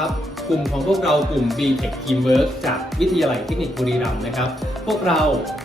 ครับ กลุ่มของพวกเรากลุ่ม BTech Teamwork จากวิทยาลัยเทคนิคบุรีรัมย์นะครับ พวกเรา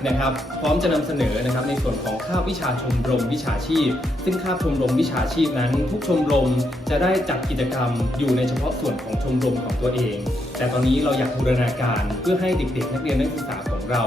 นะครับพร้อมจะนำเสนอนะครับในส่วนของคาบวิชาชมรมวิชาชีพ ซึ่งคาบชมรมวิชาชีพนั้น ทุกชมรมจะได้จัดกิจกรรมอยู่ในเฉพาะส่วนของชมรมของตัวเอง แต่ตอนนี้เราอยากบูรณาการเพื่อให้เด็กๆ นักเรียนนักศึกษาของเรา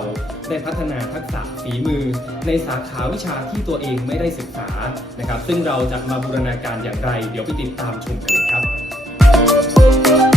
ได้พัฒนาทักษะฝีมือ ในสาขาวิชาที่ตัวเองไม่ได้ศึกษานะครับ ซึ่งเราจะมาบูรณาการอย่างไร เดี๋ยวไปติดตามชมกันเลยครับส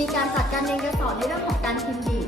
มีการจัดการเรียนการสอนในเรื่องของการพิมพ์ดี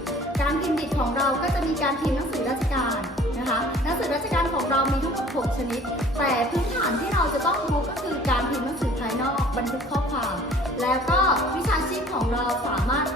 การพิมพ์ดีของเราก็จะมีการพิมพ์หนังสือราชการนะคะหนังสือราชการของเรามีทั้งหมด6ชนิด แต่พื้นฐานที่เราจะต้องรู้ก็คือการพิมพ์หนังสือภายนอกบันทึกข้อความ แล้วก็วิชาชีพของเราสามารถ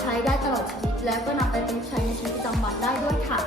ใช้ได้ตลอดชีวิต แล้วก็นำไปประยุกต์ใช้ในชีวิตประจำวันได้ด้วยค่ะ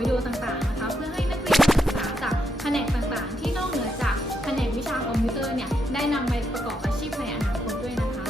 วิดีโอต่างๆนะคะ เพื่อให้นักเรียนศึกษาจากแผนกต่างๆ ที่นอกเหนือจากแผนกวิชาคอมพิวเตอร์เนี่ยได้นำไปประกอบอาชีพในอนาคตด้วยนะคะ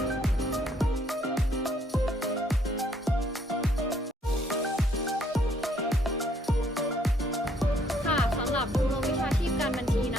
ค่ะสำหรับชมรมวิชาชีพการบัญชีน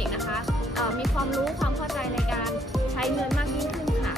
ด็กๆนะคะมีความรู้ความเข้าใจในการใช้เงินมากยิ่งขึ้นค่ะ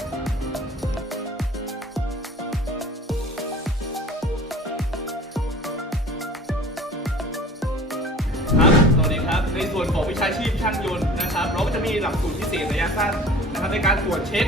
ครับสวัสดีครับ ในส่วนของวิชาชีพช่างยนต์นะครับ เราก็จะมีหลักสูตรพิเศษระยะสั้นนะครับในการตรวจเช็ค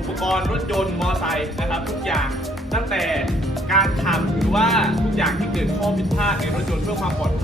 อุปกรณ์รถยนต์มอไซค์นะครับ ทุกอย่างตั้งแต่การขับหรือว่าทุกอย่างที่เกิดข้อผิดพลาดในรถยนต์เพื่อความปลอดภัย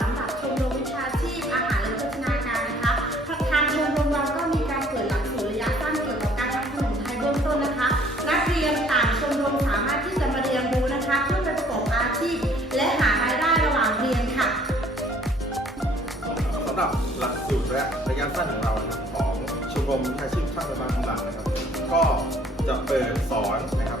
เปิดสอนนะครับ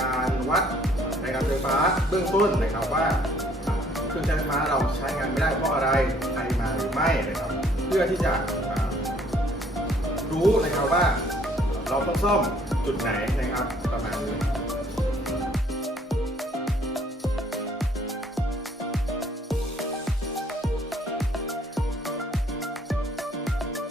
การวัดในการไฟฟ้าเบื้องต้นนะครับว่าเครื่องใช้ไฟฟ้าเราใช้งานไม่ได้เพราะอะไรใครมาหรือไม่นะครับ เพื่อที่จะรู้นะครับว่าเราต้องซ่อมจุดไหนนะครับประมาณนี้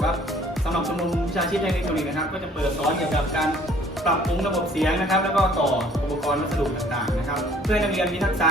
ครับำหรับชมรมวิชาชีพแจ้งอิเล็กทรอนิกส์นะครับ ก็จะเปิดสอนเกี่ยวกับการปรับปรุงระบบเสียงนะครับ แล้วก็ต่ออุปกรณ์วัสดุต่างๆนะครับ เพื่อให้นักเรียนมีทักษะ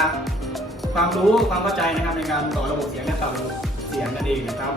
ความรู้ความเข้าใจนะครับในการต่อระบบเสียงและปรับระบบเสียงนั่นเองนะครับ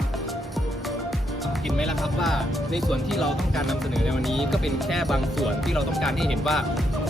เห็นไหมล่ะครับว่า ในส่วนที่เราต้องการนำเสนอในวันนี้ ก็เป็นแค่บางส่วนที่เราต้องการให้เห็นว่า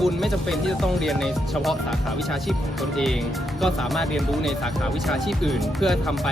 คุณไม่จำเป็นที่จะต้องเรียนในเฉพาะสาขาวิชาชีพของตนเอง ก็สามารถเรียนรู้ในสาขาวิชาชีพอื่น เพื่อทำไป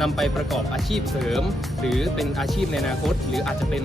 นำไปประกอบอาชีพเสริม หรือเป็นอาชีพในอนาคต หรืออาจจะเป็น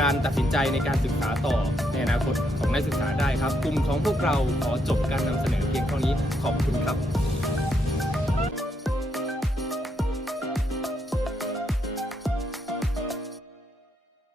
การตัดสินใจในการศึกษาต่อในอนาคตของนักศึกษาได้ครับกลุ่มของพวกเราขอจบการนำเสนอเพียงเท่านี้ขอบคุณครับ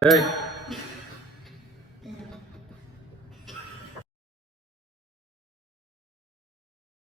เฮ้ย